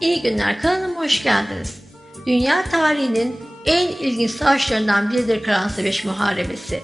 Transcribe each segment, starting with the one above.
İyi günler kanalıma hoş geldiniz. Dünya tarihinin en ilginç savaşlarından biridir Karahansabeş Muharebesi.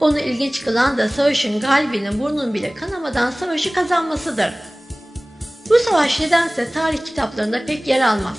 Onu ilginç kılan da savaşın galibinin burnunun bile kanamadan savaşı kazanmasıdır. Bu savaş nedense tarih kitaplarında pek yer almaz.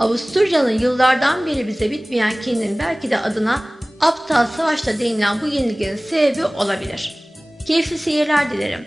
Avusturya'nın yıllardan beri bize bitmeyen kininin belki de adına aptal savaşta denilen bu yenilginin sebebi olabilir. Keyifli seyirler dilerim.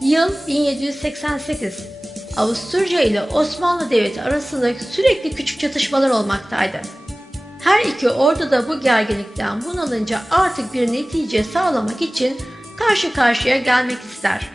Yıl 1788. Avusturya ile Osmanlı Devleti arasında sürekli küçük çatışmalar olmaktaydı. Her iki ordu da bu gerginlikten bunalınca artık bir netice sağlamak için karşı karşıya gelmek ister.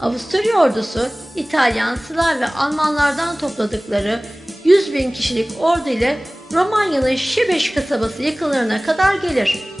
Avusturya ordusu İtalyan, Slav ve Almanlardan topladıkları 100 bin kişilik ordu ile Romanya'nın Şebeş kasabası yakınlarına kadar gelir.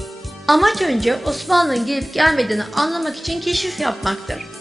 Amaç önce Osmanlı'nın gelip gelmediğini anlamak için keşif yapmaktır.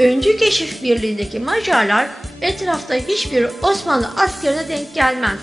Öncü keşif birliğindeki Macarlar etrafta hiçbir Osmanlı askerine denk gelmez.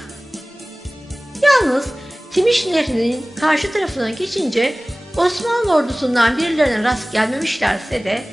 Yalnız Timiş Nehri'nin karşı tarafına geçince Osmanlı ordusundan birilerine rast gelmemişlerse de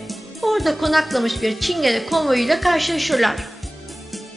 orada konaklamış bir Çingene konvoyuyla karşılaşırlar.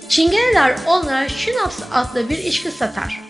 Çingeneler onlara Şinaps adlı bir içki satar.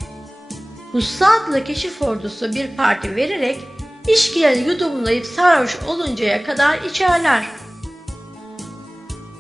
Hussa adlı keşif ordusu bir parti vererek içkilerini yudumlayıp sarhoş oluncaya kadar içerler.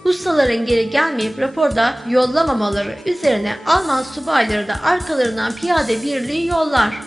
Hussaların geri gelmeyip raporda yollamamaları üzerine Alman subayları da arkalarından piyade birliği yollar.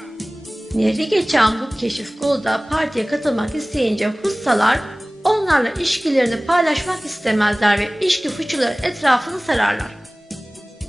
Nehri geçen bu keşif golda partiye katılmak isteyince Hussalar onlarla içkilerini paylaşmak istemezler ve içki fıçıları etrafını sararlar.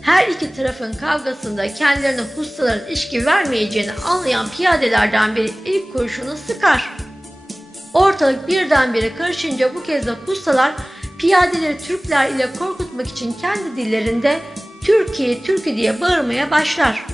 Her iki tarafın kavgasında kendilerine Hussaların içki vermeyeceğini anlayan piyadelerden biri ilk kurşunu sıkar. Ortalık birdenbire karışınca bu kez de Hussalar piyadeleri Türkler ile korkutmak için kendi dillerinde Türkiye Türkiye diye bağırmaya başlar.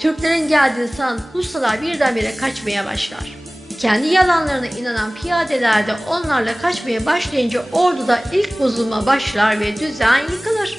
Türklerin geldiğini sanan Hussalar birdenbire kaçmaya başlar. Kendi yalanlarına inanan piyadeler de onlarla kaçmaya başlayınca orduda ilk bozulma başlar ve düzen yıkılır.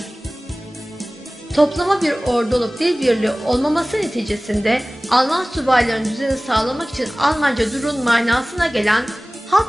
Toplama bir ordu olup dil birliği olmaması neticesinde Alman subayların düzeni sağlamak için Almanca durun manasına gelen hat,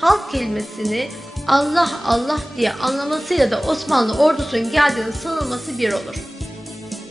halk kelimesini Allah Allah diye anlamasıyla da Osmanlı ordusunun geldiğini sanılması bir olur.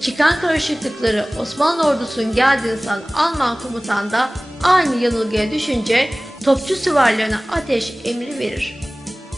Çıkan karışıklıkları Osmanlı ordusunun geldiğini sanan Alman komutan da aynı yanılgıya düşünce topçu süvarilerine ateş emri verir.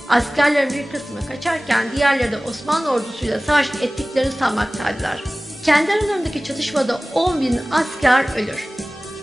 Askerlerin bir kısmı kaçarken diğerleri de Osmanlı ordusuyla savaş ettiklerini sanmaktaydılar. Kendi aralarındaki çatışmada 10 bin asker ölür.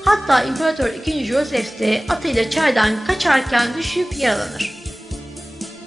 Hatta İmparator II. Joseph de atıyla çaydan kaçarken düşüp yaralanır.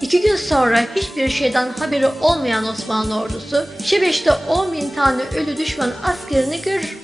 İki gün sonra hiçbir şeyden haberi olmayan Osmanlı ordusu Şebeş'te 10 bin tane ölü düşman askerini görür.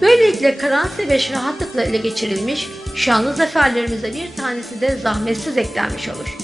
Böylelikle Karansebeş rahatlıkla ele geçirilmiş, şanlı zaferlerimize bir tanesi de zahmetsiz eklenmiş olur.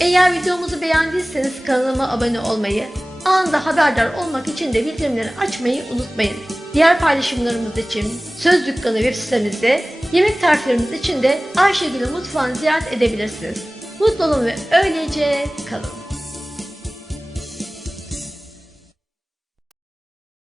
Eğer videomuzu beğendiyseniz kanalıma abone olmayı, anında haberdar olmak için de bildirimleri açmayı unutmayın. Diğer paylaşımlarımız için Söz Dükkanı web sitemizde, yemek tariflerimiz için de Ayşegül'ün mutfağını ziyaret edebilirsiniz. Mutlu olun ve öylece kalın.